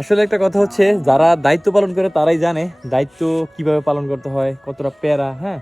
আসলে একটা কথা হচ্ছে, যারা দায়িত্ব পালন করে তারাই জানে দায়িত্ব কীভাবে পালন করতে হয়, কতটা প্যারা হ্যাঁ?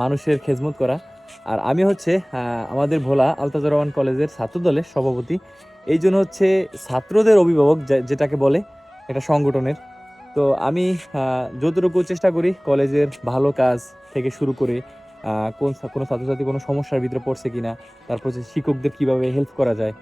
মানুষের খেজমত করা। আর আমি হচ্ছে আমাদের ভোলা আলতাজা রহমান কলেজের ছাত্র দলের সভাপতি। এই জন্য হচ্ছে ছাত্রদের অভিভাবক যেটাকে বলে একটা সংগঠনের। তো আমি যতটুকু চেষ্টা করি কলেজের ভালো কাজ থেকে শুরু করে কোন কোনো ছাত্রছাত্রী কোনো সমস্যার ভিতরে পড়ছে কিনা, তারপর হচ্ছে শিক্ষকদের কীভাবে হেল্প করা যায়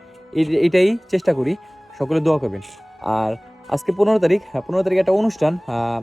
এটাই চেষ্টা করি। সকলে দোয়া করবেন। আর আজকে পনেরো তারিখ পনেরো তারিখ একটা অনুষ্ঠান।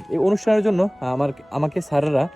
এই অনুষ্ঠানের জন্য আমার, আমাকে স্যারেরা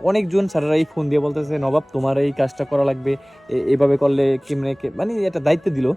অনেকজন স্যারেরা এই ফোন দিয়ে বলতেছে, নবাব, তোমার এই কাজটা করা লাগবে। এভাবে করলে কেমনে কে- মানে একটা দায়িত্ব দিল।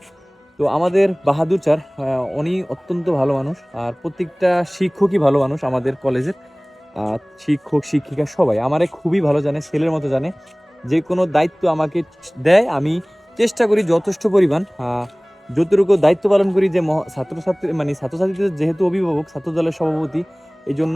তো আমাদের বাহাদুর স্যার উনি অত্যন্ত ভালো মানুষ আর প্রত্যেকটা শিক্ষকই ভালো মানুষ আমাদের কলেজের। শিক্ষক, শিক্ষিকা সবাই আমারে খুবই ভালো জানে, ছেলের মতো জানে। যে কোনো দায়িত্ব আমাকে দেয়, আমি চেষ্টা করি যথেষ্ট পরিমাণ। যতটুকু দায়িত্ব পালন করি যে ছাত্রছাত্রী মানে ছাত্রছাত্রীদের যেহেতু অভিভাবক ছাত্র দলের সভাপতি এই জন্য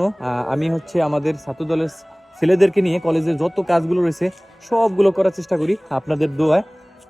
আমি হচ্ছে আমাদের ছাত্র দলের ছেলেদেরকে নিয়ে কলেজের যত কাজগুলো রয়েছে, সবগুলো করার চেষ্টা করি আপনাদের দোয়ায়।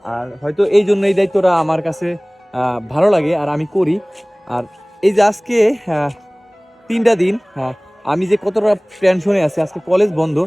আর হয়তো এই জন্য এই দায়িত্বটা আমার কাছে ভালো লাগে আর আমি করি। আর এই যে আজকে তিনটা দিন আমি যে কতটা টেনশনে আছি, আজকে কলেজ বন্ধ,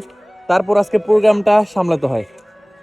তারপর আজকে প্রোগ্রামটা সামলাতে হয়।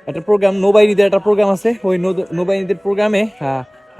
একটা প্রোগ্রাম নৌবাহিনীদের একটা প্রোগ্রাম আছে, ওই নৌবাহিনীদের প্রোগ্রামে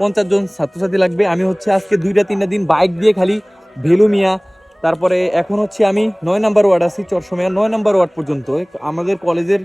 পঞ্চাশ জন ছাত্রছাত্রী লাগবে। আমি হচ্ছে আজকে দুইটা, তিনটা দিন বাইক দিয়ে খালি ভেলু মিয়া, তারপরে এখন হচ্ছে আমি নয় নাম্বার ওয়ার্ড আছি চরসময়া নয় নাম্বার ওয়ার্ড পর্যন্ত। আমাদের কলেজের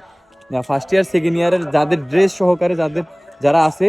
ফার্স্ট ইয়ার সেকেন্ড ইয়ারের যাদের ড্রেস সহকারে, যাদের যারা আছে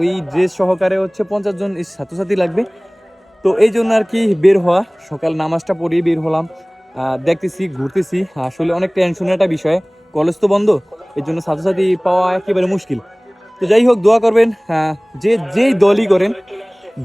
ওই ড্রেস সহকারে হচ্ছে পঞ্চাশ জন ছাত্রছাত্রী লাগবে। তো এই জন্য আর কি বের হওয়া, সকাল নামাজটা পড়িয়ে বের হলাম। দেখতেছি, ঘুরতেছি। আসলে অনেক টেনশনের একটা বিষয়। কলেজ তো বন্ধ, এর জন্য ছাত্রছাত্রী পাওয়া একেবারে মুশকিল। তো যাই হোক দোয়া করবেন আহ, যে যেই দলই করেন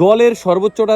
দলের সর্বোচ্চটা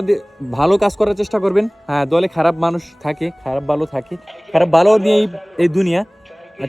ভালো কাজ করার চেষ্টা করবেন। হ্যাঁ দলে খারাপ মানুষ থাকে খারাপ ভালো থাকে। খারাপ ভালো নিয়েই এই দুনিয়া।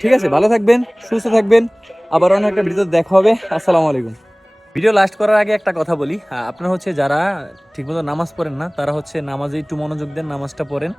ঠিক আছে ভালো থাকবেন সুস্থ থাকবেন। আবার অন্য একটা ভিডিওতে দেখা হবে। আসসালামু আলাইকুম। ভিডিও লাস্ট করার আগে একটা কথা বলি। আহ, আপনারা হচ্ছে যারা ঠিকমতো নামাজ পড়েন না তারা হচ্ছে নামাজে একটু মনোযোগ দেন নামাজটা পড়েন।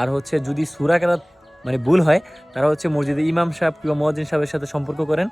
আর হচ্ছে যদি সুরা কেরাত মানে ভুল হয় তারা হচ্ছে মসজিদে ইমাম সাহেব কিংবা মহাজিন সাহেবের সাথে সম্পর্ক করেন।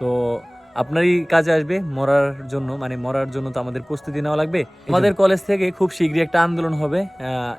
তো আপনারই কাজে আসবে, মরার জন্য মানে মরার জন্য তো আমাদের প্রস্তুতি নেওয়া লাগবে। আমাদের কলেজ থেকে খুব শীঘ্রই একটা আন্দোলন হবে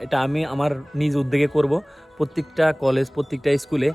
এটা আমি আমার নিজ উদ্যোগে করব। প্রত্যেকটা কলেজ প্রত্যেকটা স্কুলে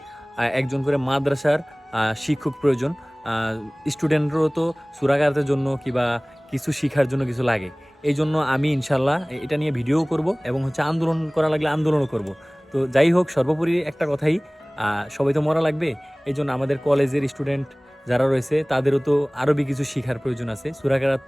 একজন করে মাদ্রাসার শিক্ষক প্রয়োজন। স্টুডেন্টরও তো সুরাগাতের জন্য কিবা কিছু শিখার জন্য কিছু লাগে। এই জন্য আমি ইনশাল্লাহ এটা নিয়ে ভিডিও করব এবং হচ্ছে আন্দোলন করা লাগলে আন্দোলনও করব। তো যাই হোক, সর্বোপরি একটা কথাই সবাই তো মরা লাগবে, এই জন্য আমাদের কলেজের স্টুডেন্ট যারা রয়েছে, তাদেরও তো আরবি কিছু শিখার প্রয়োজন আছে, সুরাকারাত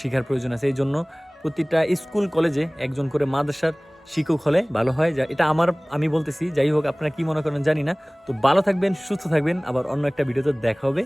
শিখার প্রয়োজন আছে। এই জন্য প্রতিটা স্কুল, কলেজে একজন করে মাদ্রাসার শিক্ষক হলে ভালো হয়। যা, এটা আমার, আমি বলতেছি, যাই হোক, আপনারা কি মনে করেন জানি না। তো ভালো থাকবেন, সুস্থ থাকবেন। আবার অন্য একটা ভিডিওতে দেখা হবে।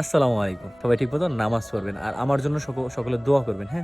আসসালামু আলাইকুম। সবাই ঠিক মতো নামাজ পড়বেন। আর আমার জন্য সকলে দোয়া করবেন হ্যাঁ?